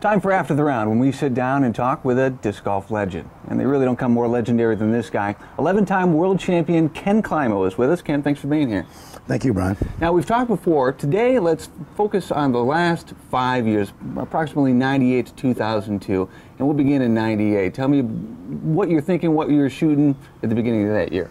Time for After the Round, when we sit down and talk with a disc golf legend. And they really don't come more legendary than this guy. 11 time world champion Ken Climo is with us. Ken, thanks for being here. Thank you, Brian. Now, we've talked before. Today, let's focus on the last five years, approximately 98 to 2002. And we'll begin in 98. Tell me what you're thinking, what you were shooting at the beginning of that year.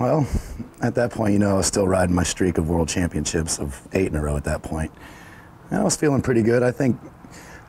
Well, at that point, you know, I was still riding my streak of world championships of eight in a row at that point. And I was feeling pretty good. I think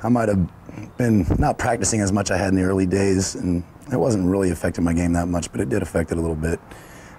I might have been not practicing as much I had in the early days, and it wasn't really affecting my game that much, but it did affect it a little bit.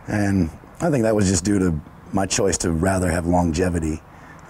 And I think that was just due to my choice to rather have longevity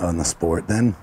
in the sport than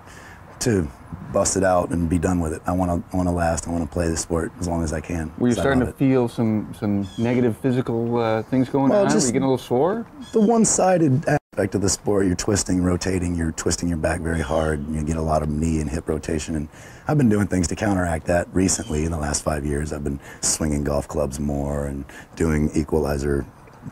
to bust it out and be done with it. I want to I want to last. I want to play the sport as long as I can. Were you starting to it. feel some some negative physical uh, things going well, on? Just Were you getting a little sore? The one-sided aspect of the sport, you're twisting, rotating, you're twisting your back very hard, and you get a lot of knee and hip rotation. And I've been doing things to counteract that recently in the last five years. I've been swinging golf clubs more and doing equalizer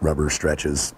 rubber stretches,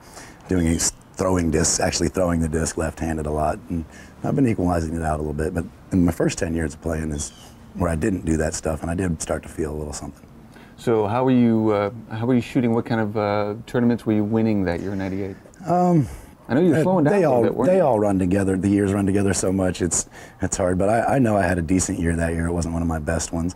doing throwing discs, actually throwing the disc left-handed a lot. And I've been equalizing it out a little bit, but in my first 10 years of playing is where I didn't do that stuff, and I did start to feel a little something. So how were you? Uh, how were you shooting? What kind of uh, tournaments were you winning that year in '98? Um, I know you're uh, slowing down they all, bit, They you? all run together. The years run together so much. It's it's hard. But I, I know I had a decent year that year. It wasn't one of my best ones.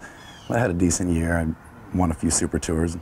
I had a decent year. I won a few super tours.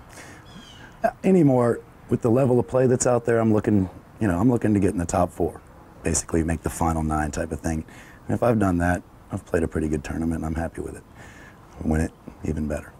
Uh, anymore, with the level of play that's out there, I'm looking. You know, I'm looking to get in the top four, basically make the final nine type of thing. And if I've done that, I've played a pretty good tournament. and I'm happy with it. Win it, even better.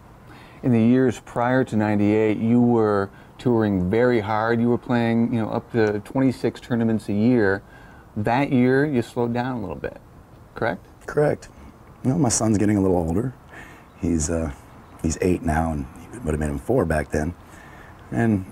In the years prior to '98, you were touring very hard. You were playing, you know, up to 26 tournaments a year. That year, you slowed down a little bit, correct? Correct. You know, my son's getting a little older. He's uh, he's eight now, and he would have made him four back then. And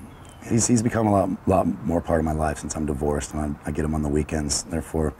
he's, he's become a lot, lot more part of my life since I'm divorced, and I, I get him on the weekends. Therefore,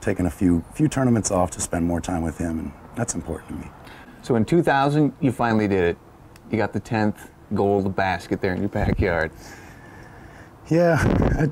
taking a few few tournaments off to spend more time with him, and that's important to me. So in 2000, you finally did it. You got the 10th gold basket there in your backyard. Yeah, I,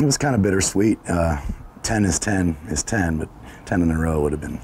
it was kind of bittersweet. Uh, 10 is 10 is 10, but 10 in a row would have been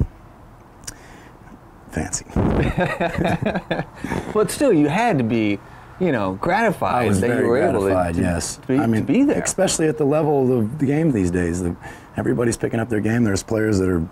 fancy. but still, you had to be, you know, gratified that you were able to, yes. to, be, I mean, to be there. Especially at the level of the game these days. The, everybody's picking up their game. There's players that are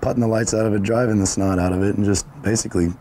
putting the lights out of it, driving the snot out of it, and just basically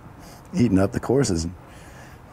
eating up the courses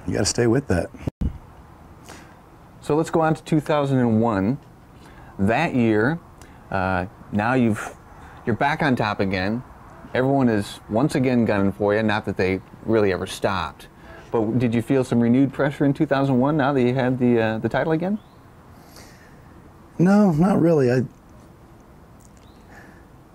you got to stay with that. So let's go on to 2001. That year, uh, now you've you're back on top again. Everyone is once again gunning for you. Not that they really ever stopped, but did you feel some renewed pressure in 2001 now that you had the uh, the title again? No, not really. I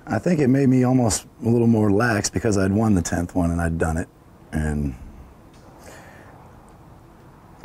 I think it made me almost a little more lax because I'd won the 10th one and I'd done it, and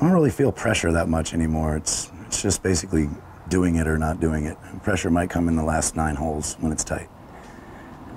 I don't really feel pressure that much anymore. It's it's just basically doing it or not doing it. Pressure might come in the last nine holes when it's tight.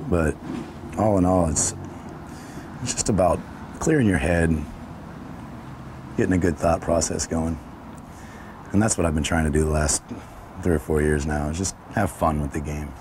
But all in all, it's it's just about clearing your head, getting a good thought process going. And that's what I've been trying to do the last three or four years now, is just have fun with the game.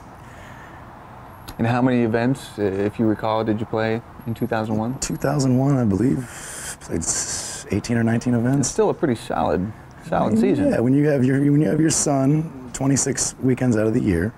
And how many events, uh, if you recall, did you play in 2001? 2001, I believe. Played 18 or 19 events. It's still a pretty solid, solid I mean, season. Yeah, when you have your when you have your son 26 weekends out of the year,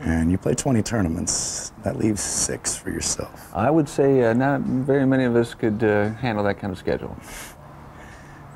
and you play 20 tournaments, that leaves six for yourself. I would say uh, not very many of us could uh, handle that kind of schedule.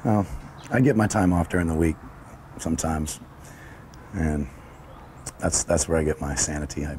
Well, I get my time off during the week sometimes, and that's that's where I get my sanity. I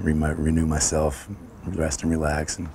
re renew myself, rest and relax, and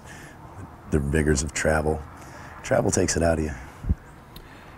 the rigors of travel travel takes it out of you.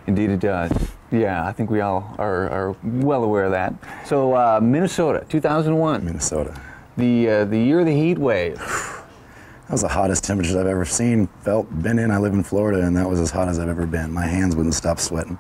Indeed, it does. Yeah, I think we all are, are well aware of that. So, uh, Minnesota, 2001. Minnesota. The uh, the year of the heat wave. that was the hottest temperatures I've ever seen, felt, been in. I live in Florida, and that was as hot as I've ever been. My hands wouldn't stop sweating.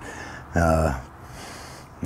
Uh,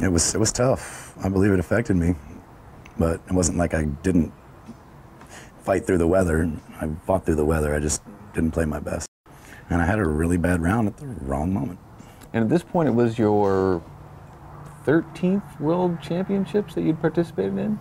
it was it was tough. I believe it affected me, but it wasn't like I didn't fight through the weather. I fought through the weather. I just didn't play my best and I had a really bad round at the wrong moment. And at this point, it was your 13th World Championships that you'd participated in?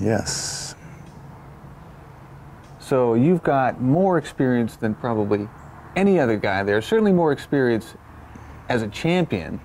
Yes. So you've got more experience than probably any other guy there. Certainly more experience as a champion.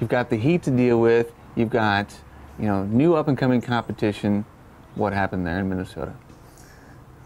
You've got the heat to deal with. You've got, you know, new up and coming competition. What happened there in Minnesota?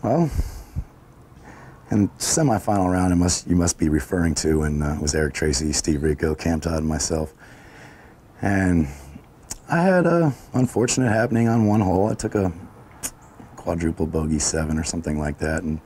Well, in semifinal round, must you must be referring to, and uh, was Eric Tracy, Steve Rico, Cam Todd, and myself. And I had a unfortunate happening on one hole. I took a quadruple bogey seven or something like that, and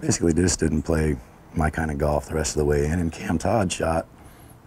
basically just didn't play my kind of golf the rest of the way in. And Cam Todd shot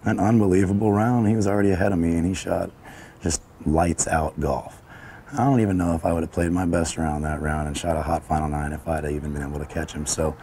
an unbelievable round. He was already ahead of me, and he shot just lights out golf. I don't even know if I would have played my best round that round and shot a hot final nine if I'd even been able to catch him. So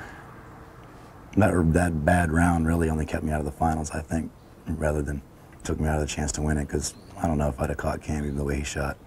that, that bad round really only kept me out of the finals, I think, rather than took me out of the chance to win it because I don't know if I'd have caught Cam the way he shot.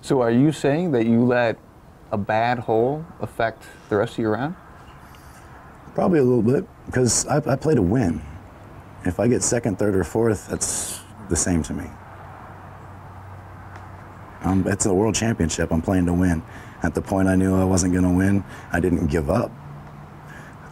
So are you saying that you let a bad hole affect the rest of your round? Probably a little bit because I, I play to win. If I get second, third, or fourth, that's the same to me. Um, it's a world championship. I'm playing to win. At the point I knew I wasn't going to win, I didn't give up.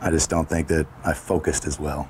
I just don't think that I focused as well.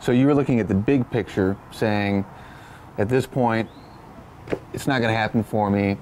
So you were looking at the big picture, saying, at this point, it's not going to happen for me.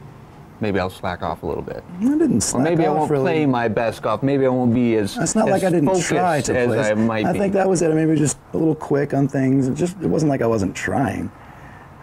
Maybe I'll slack off a little bit. I didn't slack off. Or maybe I won't really. play my best golf. Maybe I won't be as. It's not as like I didn't try to as play. I might I be. think that was it. Maybe just a little quick on things. It just it wasn't like I wasn't trying.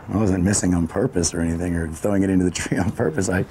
I wasn't missing on purpose or anything or throwing it into the tree on purpose. I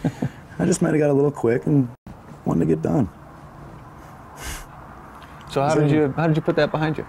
I just might have got a little quick and wanted to get done. So how did you how did you put that behind you?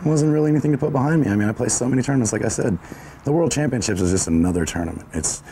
It wasn't really anything to put behind me. I mean, I play so many tournaments. Like I said, the World Championships is just another tournament. It's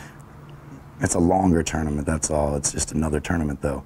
it's a longer tournament. That's all. It's just another tournament, though,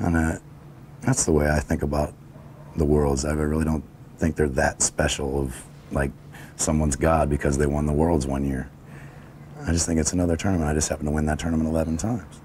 and uh, that's the way I think about the Worlds. I really don't think they're that special of like someone's god because they won the Worlds one year. I just think it's another tournament. I just happen to win that tournament 11 times.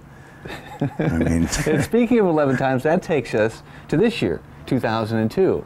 I mean, And speaking of 11 times, that takes us to this year, 2002,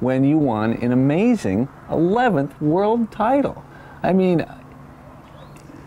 when you won an amazing 11th world title. I mean,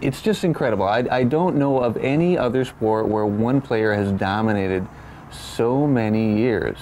it's just incredible. I, I don't know of any other sport where one player has dominated so many years.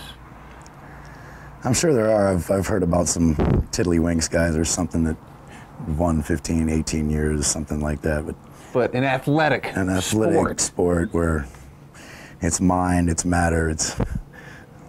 I'm sure there are. I've, I've heard about some tiddlywinks guys or something that won 15, 18 years, something like that. But But an athletic, an athletic sport. sport where it's mind, it's matter, it's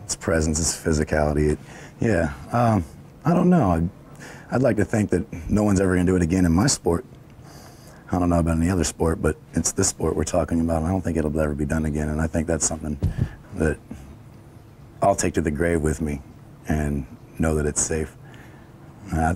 it's presence, it's physicality. It, yeah, um, I don't know. I'd, I'd like to think that no one's ever going to do it again in my sport. I don't know about any other sport, but it's this sport we're talking about. and I don't think it'll ever be done again, and I think that's something that I'll take to the grave with me and know that it's safe. Uh,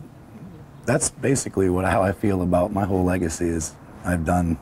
that's basically what how I feel about my whole legacy is I've done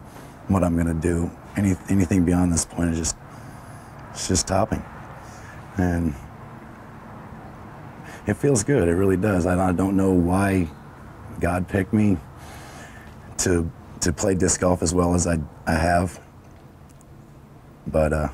what I'm going to do. Any, anything beyond this point is just it's just topping, and it feels good. It really does. I, I don't know why God picked me to to play disc golf as well as I I have, but uh,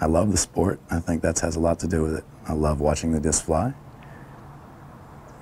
I love the sport. I think that has a lot to do with it. I love watching the disc fly,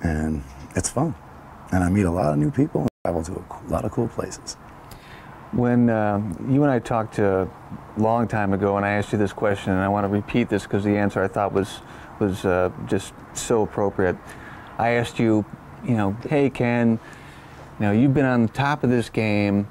and it's fun. And I meet a lot of new people and travel to a lot of cool places. When uh, you and I talked a long time ago, and I asked you this question, and I want to repeat this because the answer I thought was was uh, just so appropriate. I asked you, you know, hey Ken, you know, you've been on the top of this game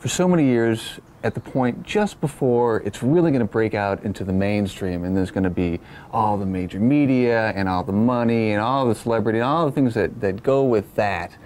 for so many years at the point just before it's really going to break out into the mainstream and there's going to be all the major media and all the money and all the celebrity and all the things that, that go with that.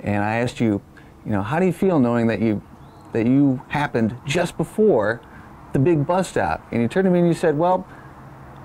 And i asked you you know how do you feel knowing that you that you happened just before the big bust out? And you turned to me and you said well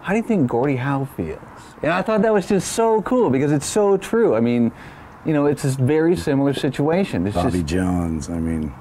how do you think gordie howe feels? And i thought that was just so cool because it's so true. I mean you know it's this very similar situation. It's Bobby just Jones. I mean,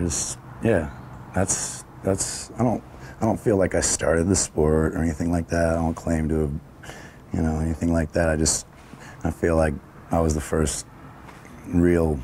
there's yeah, that's that's I don't I don't feel like I started the sport or anything like that. I don't claim to have you know anything like that. I just I feel like I was the first real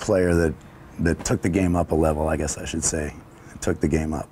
player that that took the game up a level. I guess I should say, took the game up,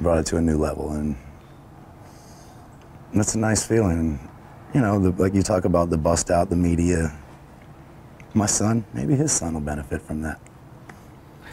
brought it to a new level, and that's a nice feeling. You know, the, like you talk about the bust out, the media. My son, maybe his son will benefit from that.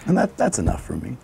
And that, that's enough for me.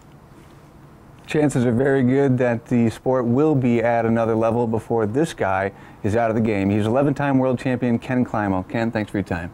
chances are very good that the sport will be at another level before this guy is out of the game. He's 11 time world champion Ken Climo. Ken, thanks for your time.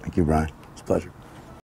Thank you, Brian. It's a pleasure.